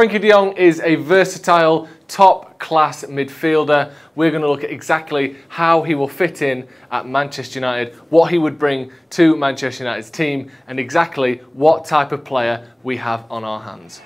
Frenkie de Jong is a versatile, top class midfielder. We're going to look at exactly how he will fit in at Manchester United, what he would bring to Manchester United's team, and exactly what type of player we have on our hands.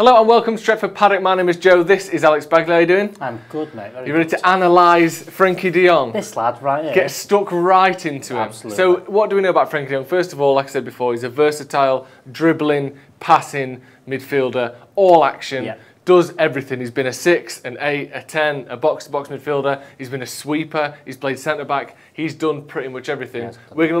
Hello and welcome to Stretford Paddock. My name is Joe. This is Alex Baguley. How are you doing? I'm good, mate. Very You ready good. to analyse Frenkie de Jong? This lad right here. Get stuck right into him. Absolutely. So, what do we know about Frenkie de Jong? First of all, like I said before, he's a versatile, dribbling, passing midfielder, all action. Yeah. Does everything. He's been a six, an eight, a ten, a box-to-box midfielder. He's been a sweeper. He's played centre back. He's done pretty much everything. Yes. We're going to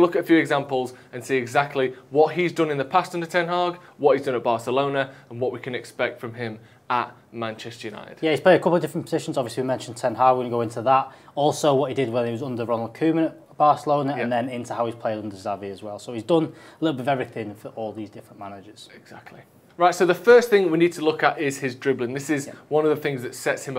look at a few examples and see exactly what he's done in the past under Ten Hag, what he's done at Barcelona, and what we can expect from him at Manchester United. yeah, he's played a couple of different positions. Obviously, we mentioned Ten Hag. We're going to go into that. Also, what he did when he was under Ronald Koeman at Barcelona, Yeah. and then into how he's played under Xavi as well. So he's done a little bit of everything for all these different managers. Exactly. Right, so the first thing we need to look at is his dribbling. This is Yeah. one of the things that sets him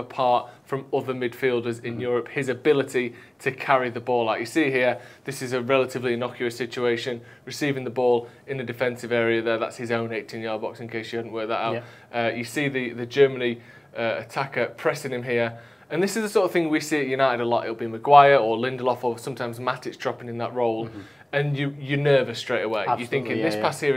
apart from other midfielders in Europe, his ability to carry the ball out. You see here, this is a relatively innocuous situation, receiving the ball in the defensive area there. That's his own 18-yard box, in case you hadn't worked that out. Uh, you see the, the Germany uh, attacker pressing him here. And this is the sort of thing we see at United a lot. It'll be Maguire or Lindelof or sometimes Matic dropping in that role. And you, you're nervous straight away. you're Absolutely, thinking, yeah, this yeah. pass here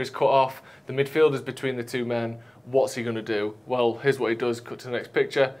is cut off. The midfielder's between the two men. What's he going to do? Well, here's what he does. Cut to the next picture.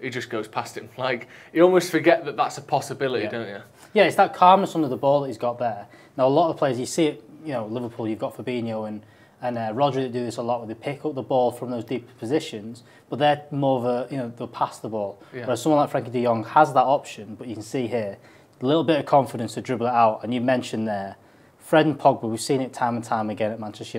He just goes past him. Like you almost forget that that's a possibility, Yeah. don't you? Yeah, it's that calmness under the ball that he's got there. Now, a lot of players, you see it, you know, Liverpool, you've got Fabinho and, and uh, Rodri that do this a lot, where they pick up the ball from those deep positions, but they're more of a, you know, they'll pass the ball. Whereas someone like Frenkie de Jong has that option, but you can see here, a little bit of confidence to dribble it out. And you mentioned there, Fred and Pogba, we've seen it time and time again at Manchester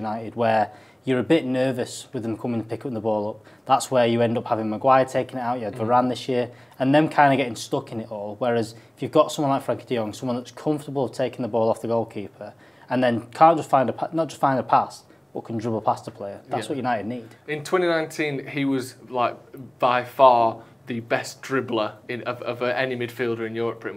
United, where you're a bit nervous with them coming and picking the ball up. That's where you end up having Maguire taking it out. You had mm. Varane this year, and them kind of getting stuck in it all. Whereas if you've got someone like Frenkie De Jong, someone that's comfortable taking the ball off the goalkeeper, and then can't just find a not just find a pass, but can dribble past the player. That's Yeah. what United need. In 2019, he was like by far the best dribbler in, of, of any midfielder in Europe, pretty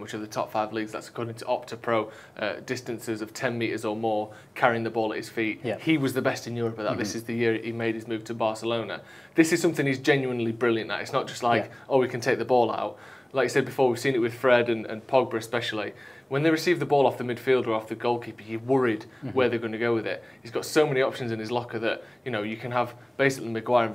much of the top five leagues. That's according to Opta Pro, uh, distances of 10 metres or more, carrying the ball at his feet. Yeah. He was the best in Europe at that. This is the year he made his move to Barcelona. This is something he's genuinely brilliant at. It's not just like, Yeah. oh, we can take the ball out. Like I said before, we've seen it with Fred and, and Pogba especially. When they receive the ball off the midfielder or off the goalkeeper, you're worried where they're going to go with it. He's got so many options in his locker that you know you can have basically Maguire and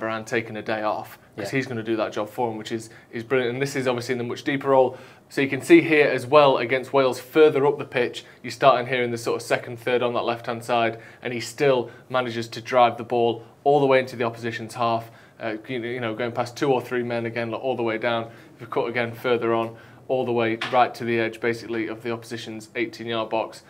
Varane taking a day off because Yeah. he's going to do that job for him, which is is brilliant. And this is obviously in the much deeper role. So you can see here as well against Wales further up the pitch, you're starting here in the sort of second, third on that left hand side, and he still manages to drive the ball all the way into the opposition's half. Uh, you know, you know, going past two or three men again, like, all the way down. If you cut again further on, all the way right to the edge, basically, of the opposition's 18-yard box,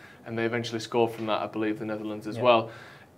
and they eventually score from that. I believe the Netherlands as Yeah. well.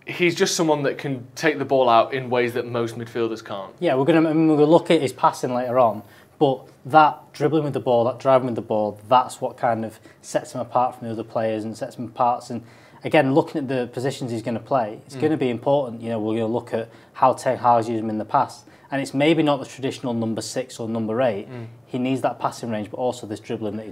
He's just someone that can take the ball out in ways that most midfielders can't. Yeah, we're mean, we're gonna look at his passing later on, but that dribbling with the ball, that driving with the ball, that's what kind of sets him apart from the other players and sets him apart. And again, looking at the positions he's going to play, it's mm. going to be important. You know, we're going to look at how Ten Hag's used him in the past, and it's maybe not the traditional number six or number eight. Mm. He needs that passing range, but also this dribbling that he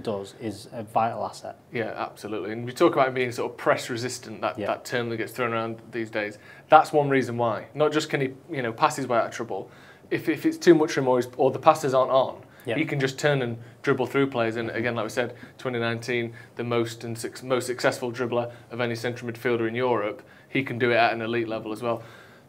does is a vital asset. Yeah, absolutely. And we talk about him being sort of press resistant, that, Yeah. that term that gets thrown around these days. That's one reason why. Not just can he, you know, pass his way out of trouble. If, if it's too much for him or, or the passes aren't on, Yeah. he can just turn and dribble through players. And again, like we said, 2019, the most and suc most successful dribbler of any central midfielder in Europe. He can do it at an elite level as well.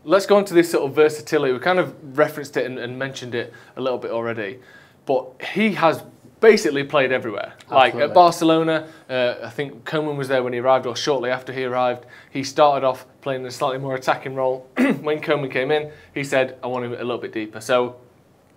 Let's go on to this sort of versatility. We kind of referenced it and, and mentioned it a little bit already, but he has basically played everywhere. Like at Barcelona, uh, I think Koeman was there when he arrived, or shortly after he arrived. He started off playing in a slightly more attacking role. when Koeman came in, he said, "I want him a little bit deeper." So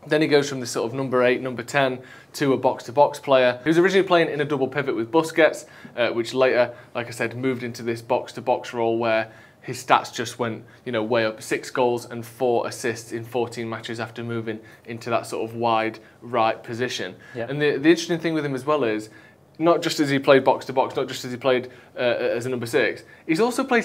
then he goes from this sort of number eight, number 10 to a box to box player. He was originally playing in a double pivot with Busquets, uh, which later, like I said, moved into this box to box role where his stats just went, you know, way up. Six goals and four assists in 14 matches after moving into that sort of wide right position. Yeah. And the, the interesting thing with him as well is, not just as he played box to box, not just as he played uh, as a number six, he's also played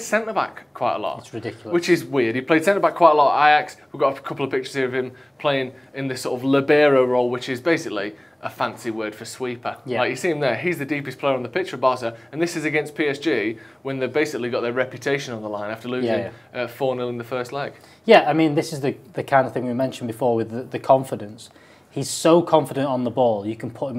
centre back quite a lot. It's ridiculous. Which is weird. He played centre back quite a lot at Ajax. We've got a couple of pictures here of him playing in this sort of libero role, which is basically a fancy word for sweeper. Yeah. Like you see him there, he's the deepest player on the pitch for Barca, and this is against PSG when they've basically got their reputation on the line after losing Yeah, uh, 4 0 in the first leg. Yeah, I mean, this is the, the kind of thing we mentioned before with the, the confidence. He's so confident on the ball, you can put him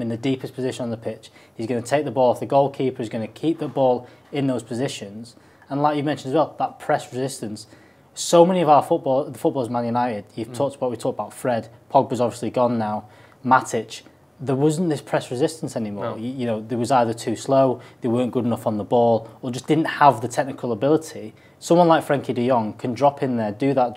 in the deepest position on the pitch. He's going to take the ball off the goalkeeper, he's going to keep the ball in those positions. And like you mentioned as well, that press resistance. So many of our football, the footballers, Man United, you've mm. talked about, we talked about Fred, Pogba's obviously gone now, Matic. There wasn't this press resistance anymore. No. You, you know, there was either too slow, they weren't good enough on the ball, or just didn't have the technical ability. Someone like Frenkie de Jong can drop in there, do that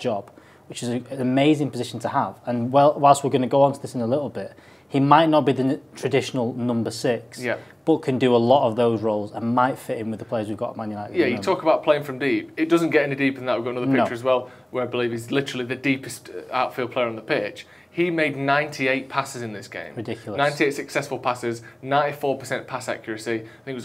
job, which is a, an amazing position to have. And well, whilst we're going to go on to this in a little bit, he might not be the n- traditional number six, Yeah. but can do a lot of those roles and might fit in with the players we've got at Man United. Yeah, you talk about playing from deep. It doesn't get any deeper than that. We've got another No. picture as well where I believe he's literally the deepest uh, outfield player on the pitch. He made 98 passes in this game. Ridiculous. 98 successful passes, 94% pass accuracy. I think it was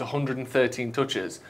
113 touches.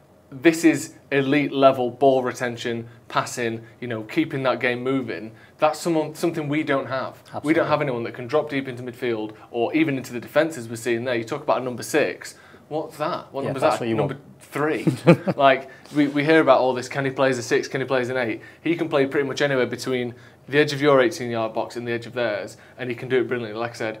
This is elite level ball retention, passing, you know, keeping that game moving. That's someone, something we don't have. We don't have anyone that can drop deep into midfield or even into the defences we're seeing there. You talk about a number six. What's that? What Yeah, number's that? what number three. like we, we hear about all this. Can he play as a six? Can he play as an eight? He can play pretty much anywhere between the edge of your 18 yard box and the edge of theirs, and he can do it brilliantly. Like I said,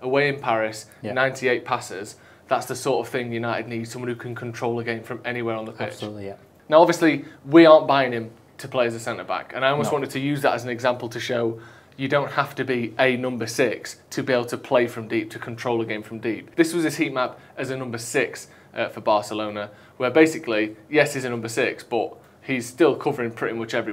away in Paris, Yeah. 98 passes. That's the sort of thing United need. Someone who can control a game from anywhere on the pitch. Absolutely, yeah. Now, obviously, we aren't buying him to play as a centre back, and I almost No. wanted to use that as an example to show you don't have to be a number six to be able to play from deep, to control a game from deep. This was his heat map as a number six uh, for Barcelona, where basically, yes, he's a number six, but he's still covering pretty much every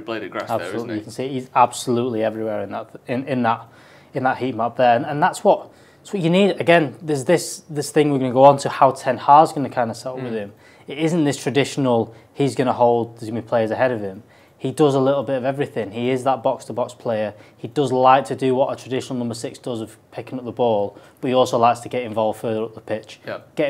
blade of grass there, Absolutely, isn't he? you can see he's absolutely everywhere in that in, in that in that heat map there, and, and that's what what you need. Again, there's this this thing we're going to go on to how Ten Hag's going to kind of settle with Mm. him. It isn't this traditional. He's going to hold. There's going to be players ahead of him. He does a little bit of everything. He is that box to box player. He does like to do what a traditional number six does of picking up the ball, but he also likes to get involved further up the pitch. Yeah. Get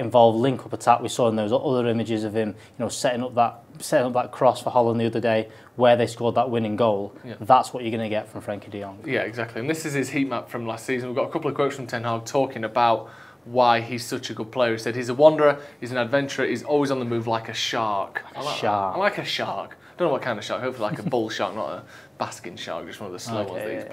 involved, link up attack. We saw in those other images of him, you know, setting up that setting up that cross for Holland the other day, where they scored that winning goal. Yeah. That's what you're going to get from Frenkie De Jong. Yeah, exactly. And this is his heat map from last season. We've got a couple of quotes from Ten Hag talking about why he's such a good player. He said he's a wanderer, he's an adventurer, he's always on the move like a shark. a I like, shark. I like a shark. Don't know what kind of shark. Hopefully, like a bull shark, not a basking shark, just one of the slow Okay, ones that yeah, eats yeah.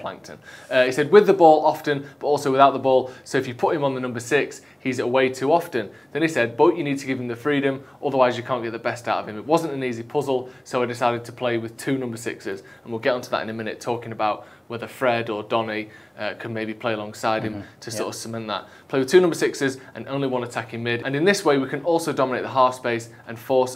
plankton. Uh, he said with the ball often, but also without the ball. So if you put him on the number six, he's away too often. Then he said, but you need to give him the freedom, otherwise you can't get the best out of him. It wasn't an easy puzzle, so I decided to play with two number sixes, and we'll get onto that in a minute, talking about whether Fred or Donny uh, can maybe play alongside him to sort of cement that. Play with two number sixes and only one attacking mid. And in this way, we can also dominate the half space and force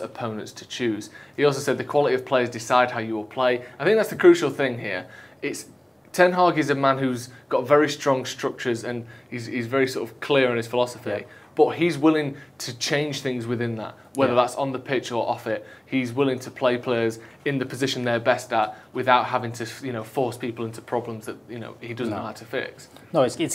opponents to choose. He also said the quality of players decide how you will play. I think that's the crucial thing here. It's Ten Hag is a man who's got very strong structures and he's, he's very sort of clear in his philosophy. Yeah. But he's willing to change things within that, whether Yeah. that's on the pitch or off it. He's willing to play players in the position they're best at without having to, you know, force people into problems that you know he doesn't No. know how to fix. No, it's, it's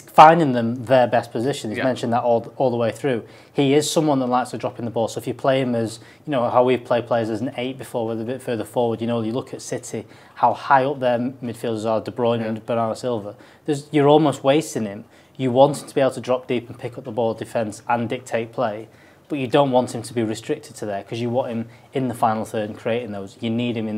finding them their best position. He's Yeah. mentioned that all, all the way through. He is someone that likes to drop in the ball. So if you play him as, you know, how we've played players as an eight before, with a bit further forward, you know, you look at City, how high up their midfielders are, De Bruyne Yeah. and Bernardo Silva. There's, you're almost wasting him. You want him to be able to drop deep and pick up the ball, defence, and dictate play. But you don't want him to be restricted to there because you want him in the final third and creating those. You need him in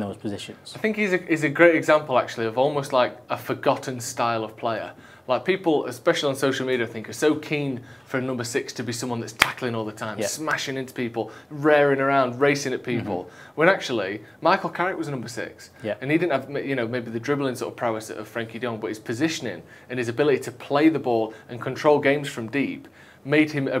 those positions. I think he's a, he's a great example actually of almost like a forgotten style of player. Like people, especially on social media, I think are so keen for a number six to be someone that's tackling all the time, Yeah. smashing into people, raring around, racing at people. Mm-hmm. When actually, Michael Carrick was a number six, Yeah. and he didn't have you know maybe the dribbling sort of prowess of Frenkie De Jong, but his positioning and his ability to play the ball and control games from deep made him a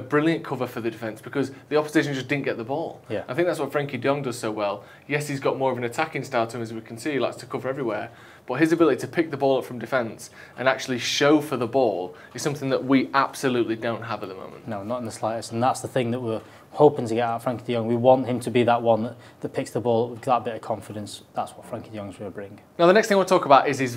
brilliant cover for the defence because the opposition just didn't get the ball. Yeah. I think that's what Frenkie De Jong does so well. Yes, he's got more of an attacking style to him, as we can see. He likes to cover everywhere. But his ability to pick the ball up from defence and actually show for the ball is something that we absolutely don't have at the moment. No, not in the slightest. And that's the thing that we're hoping to get out of Frenkie de Jong. We want him to be that one that, that picks the ball with that bit of confidence. That's what Frenkie de Jong's going to bring. Now, the next thing we'll talk about is his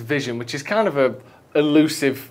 vision, which is kind of a elusive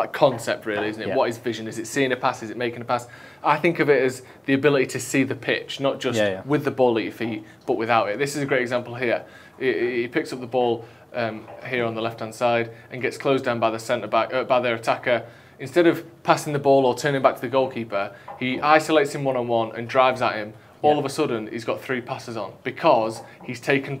concept, really, isn't it? Yeah. What is vision? Is it seeing a pass? Is it making a pass? I think of it as the ability to see the pitch, not just Yeah, yeah. with the ball at your feet, but without it. This is a great example here. He, he picks up the ball um, here on the left-hand side and gets closed down by the centre back, uh, by their attacker. instead of passing the ball or turning back to the goalkeeper, he isolates him one on one and drives at him. All Yeah. of a sudden, he's got three passes on because he's taken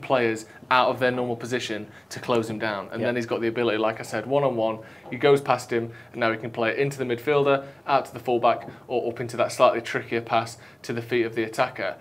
players out of their normal position to close him down. And Yeah. then he's got the ability, like I said, one on one, he goes past him, and now he can play it into the midfielder, out to the fullback, or up into that slightly trickier pass to the feet of the attacker.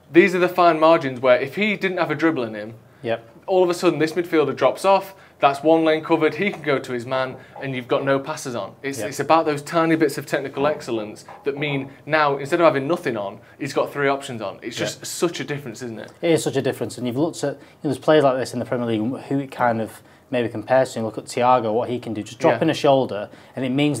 These are the fine margins where if he didn't have a dribble in him, Yep. All of a sudden this midfielder drops off. That's one lane covered. He can go to his man, and you've got no passes on. It's, Yeah. it's about those tiny bits of technical excellence that mean now instead of having nothing on, he's got three options on. It's just such a difference, isn't it? It is such a difference, and you've looked at you know, there's players like this in the Premier League who it kind of maybe compares to. You look at Thiago, what he can do, just dropping Yeah. a shoulder, and it means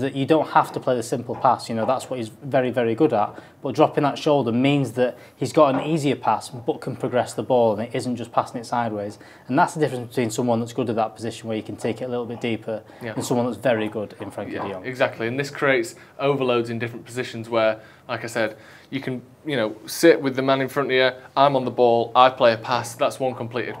that you don't have to play the simple pass. You know that's what he's very very good at. But dropping that shoulder means that he's got an easier pass, but can progress the ball, and it isn't just passing it sideways. And that's the difference between someone that's good at that position where you can take it a little bit deeper, Yeah. and someone that's very good in Frenkie Yeah, Jong. exactly. And this creates overloads in different positions where, like I said, you can, you know, sit with the man in front of you. I'm on the ball. I play a pass. That's one completed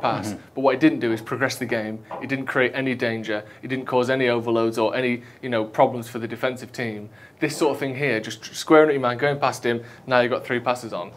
pass. Mm-hmm. But what it didn't do is progress the game. It didn't create any danger. It didn't cause any overloads or any, you know, problems for the defensive team. This sort of thing here, just squaring at your man, going past him. Now you've got three passes on.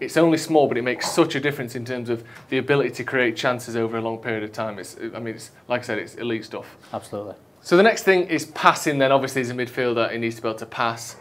It's only small, but it makes such a difference in terms of the ability to create chances over a long period of time. It's, I mean, it's like I said, it's elite stuff. Absolutely. So the next thing is passing. Then obviously as a midfielder, he needs to be able to pass.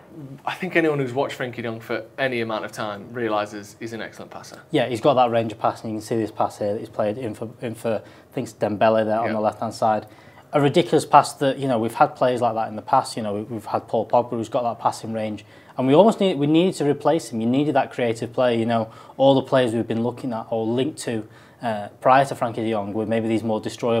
I think anyone who's watched Frenkie Jong for any amount of time realizes he's an excellent passer. Yeah, he's got that range of passing. You can see this pass here that he's played in for, in for I think it's Dembele there on the left hand side. A ridiculous pass that you know we've had players like that in the past. You know we've had Paul Pogba who's got that passing range, and we almost need we needed to replace him. You needed that creative player. You know all the players we've been looking at or linked to uh, prior to Frenkie de Jong were maybe these more destroyer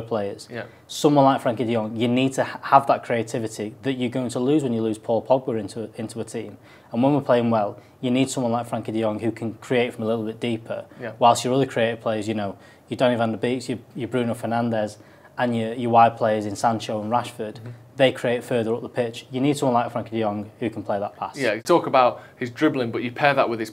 players. Yeah. Someone like Frenkie de Jong, you need to have that creativity that you're going to lose when you lose Paul Pogba into into a team. And when we're playing well, you need someone like Frenkie de Jong who can create from a little bit deeper. Yeah. Whilst your other creative players, you know, your Donny van der Beeks, your, your Bruno Fernandes, and your, your wide players in Sancho and Rashford, Mm-hmm. They create further up the pitch. You need someone like Frenkie de Jong who can play that pass. Yeah, you talk about his dribbling, but you pair that with his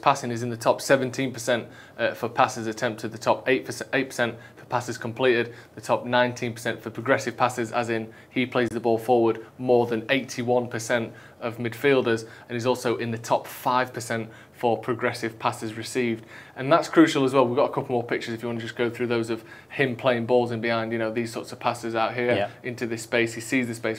passing. He's in the top 17% uh, for passes attempted, the top 8%, 8% for passes completed, the top 19% for progressive passes, as in he plays the ball forward more than 81% of midfielders, and he's also in the top 5% for progressive passes received. And that's crucial as well. We've got a couple more pictures if you want to just go through those of him playing balls in behind, you know, these sorts of passes out here Yeah. into this space. He sees the space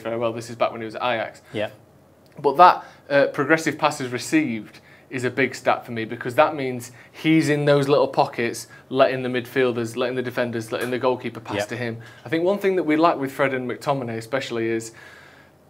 very well. This is back when he was at Ajax. Yeah. But that uh, progressive passes received is a big stat for me because that means he's in those little pockets, letting the midfielders, letting the defenders, letting the goalkeeper pass Yep. to him. I think one thing that we like with Fred and McTominay especially is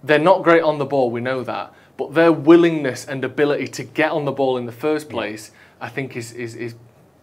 they're not great on the ball, we know that, but their willingness and ability to get on the ball in the first place, I think is, is, is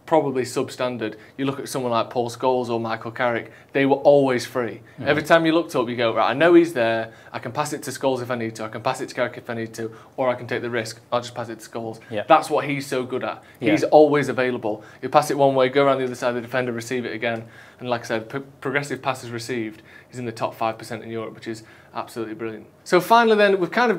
probably substandard. You look at someone like Paul Scholes or Michael Carrick, they were always free. Mm-hmm. Every time you looked up, you go, right, I know he's there, I can pass it to Scholes if I need to, I can pass it to Carrick if I need to, or I can take the risk, I'll just pass it to Scholes. Yeah. That's what he's so good at. Yeah. He's always available. You pass it one way, go around the other side of the defender, receive it again. And like I said, p- progressive passes received, he's in the top 5% in Europe, which is absolutely brilliant. So finally then, we've kind of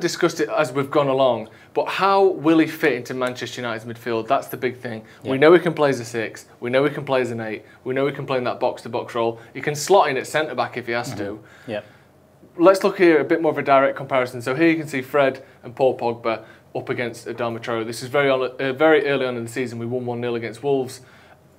discussed it as we've gone along, but how will he fit into Manchester United's midfield? That's the big thing. Yeah. We know he can play as a six, we know he can play as an eight, we know he can play in that box-to-box role. He can slot in at centre-back if he has to. Yeah. Let's look here a bit more of a direct comparison. So here you can see Fred and Paul Pogba up against Adama Traore. This is very on, uh, very early on in the season. We won 1-0 against Wolves.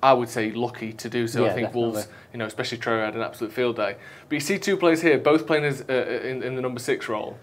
I would say lucky to do so. I Yeah, think Wolves, you know, especially Traore had an absolute field day. But you see two players here, both playing as, uh, in, in the number six role.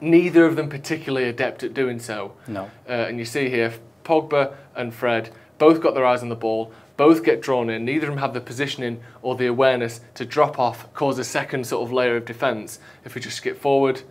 Neither of them particularly adept at doing so. No. Uh, and you see here, Pogba and Fred both got their eyes on the ball, both get drawn in. Neither of them have the positioning or the awareness to drop off, cause a second sort of layer of defence. If we just skip forward,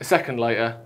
a second later,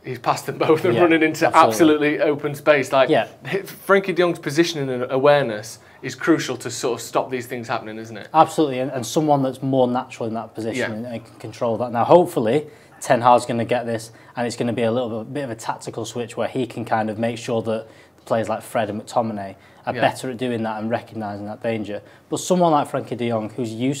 he's passed them both and Yeah, running into absolutely. absolutely open space. Like Yeah. Frenkie De Jong's positioning and awareness is crucial to sort of stop these things happening, isn't it? Absolutely, and, and someone that's more natural in that position Yeah. and, can control that. Now, hopefully, Ten Hag's going to get this, and it's going to be a little bit, bit of a tactical switch where he can kind of make sure that players like Fred and McTominay are Yeah. better at doing that and recognising that danger. But someone like Frenkie De Jong, who's used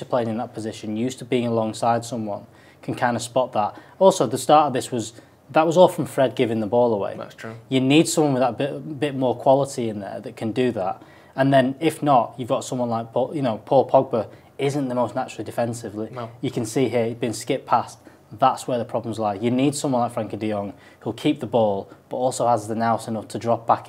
to playing in that position, used to being alongside someone, can kind of spot that. Also, the start of this was that was all from Fred giving the ball away. That's true. You need someone with that bit, bit more quality in there that can do that. And then if not, you've got someone like Paul, you know Paul Pogba isn't the most naturally defensively. No. You can see here he's been skipped past. That's where the problems lie. You need someone like Frenkie de Jong who'll keep the ball, but also has the nous enough to drop back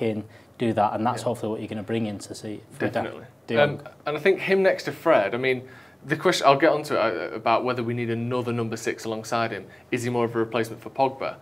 in, do that, and that's Yeah. hopefully what you're going to bring in to see. Definitely. Um, and I think him next to Fred, I mean, the question, I'll get onto it uh, about whether we need another number six alongside him. Is he more of a replacement for Pogba?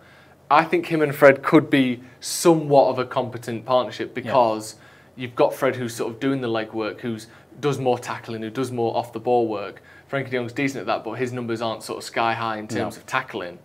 I think him and Fred could be somewhat of a competent partnership because you've got Fred who's sort of doing the legwork, who's does more tackling, who does more off the ball work. Frenkie de Jong's decent at that, but his numbers aren't sort of sky high in terms No. of tackling.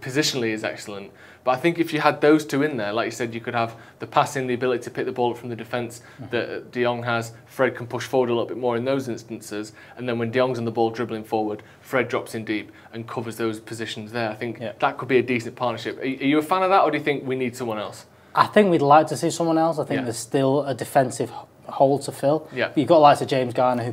Positionally is excellent. But I think if you had those two in there, like you said, you could have the passing, the ability to pick the ball up from the defence that uh, De Jong has. Fred can push forward a little bit more in those instances. And then when De Jong's on the ball dribbling forward, Fred drops in deep and covers those positions there. I think Yeah. that could be a decent partnership. Are, are you a fan of that, or do you think we need someone else? I think we'd like to see someone else. I think Yeah. there's still a defensive hole to fill. Yeah. But you've got likes of James Garner who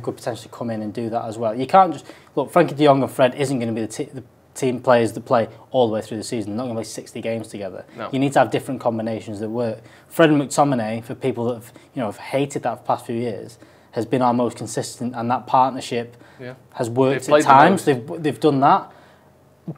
could potentially come in and do that as well. You can't just look. Frenkie De Jong and Fred isn't going to be the, t- the team players that play all the way through the season. They're not going to play 60 games together. No. You need to have different combinations that work. Fred and McTominay, for people that have you know have hated that for the past few years, has been our most consistent, and that partnership Yeah. has worked at times. most. They've they've done that.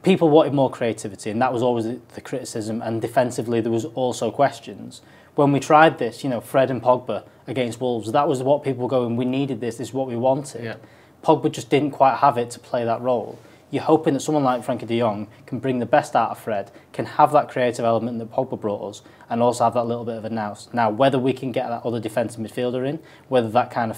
People wanted more creativity, and that was always the, the criticism. And defensively, there was also questions. When we tried this, you know, Fred and Pogba against Wolves, that was what people were going. We needed this. This is what we wanted. Yeah. Pogba just didn't quite have it to play that role. You're hoping that someone like Frenkie De Jong can bring the best out of Fred, can have that creative element that Pogba brought us, and also have that little bit of a nous. Now, whether we can get that other defensive midfielder in, whether that kind of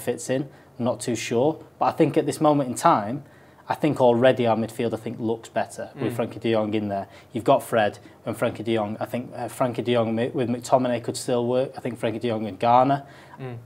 fits in, I'm not too sure. But I think at this moment in time, I think already our midfield I think looks better with Frenkie De Jong in there. You've got Fred and Frenkie De Jong. I think uh, Frenkie De Jong with McTominay could still work. I think Frenkie De Jong and Garner.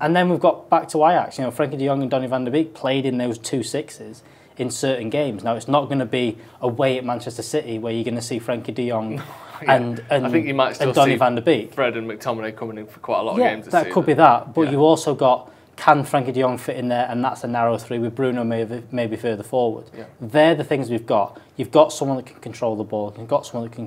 And then we've got back to Ajax. You know, Frenkie De Jong and Donny van der Beek played in those two sixes in certain games. Now it's not going to be away at Manchester City where you're going to see Frenkie De Jong Yeah. and and, I think you might still Donny see van der Beek. Fred and McTominay coming in for quite a lot of games that season. could be that. But Yeah. you've also got can Frenkie De Jong fit in there, and that's a narrow three with Bruno maybe maybe further forward. Yeah. They're the things we've got. You've got someone that can control the ball. You've got someone that can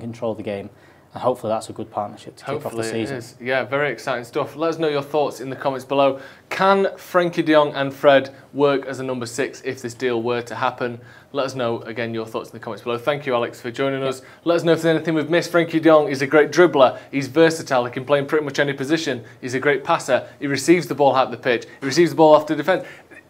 control the game, and hopefully that's a good partnership to kick off the Hopefully it season. is. Yeah, very exciting stuff. Let us know your thoughts in the comments below. Can Frenkie de Jong and Fred work as a number six if this deal were to happen? Let us know again your thoughts in the comments below. Thank you, Alex, for joining us. Let us know if there's anything we've missed. Frenkie de Jong is a great dribbler. He's versatile. He can play in pretty much any position. He's a great passer. He receives the ball out the pitch. He receives the ball off the defence.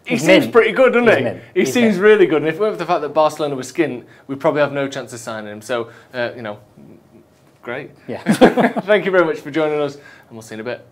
He He's seems mint. pretty good, doesn't He's he? mint. He He's seems mint. really good. And if it weren't for the fact that Barcelona was skint, we'd probably have no chance of signing him. So, uh, you know, great. Yeah. Thank you very much for joining us, and we'll see you in a bit.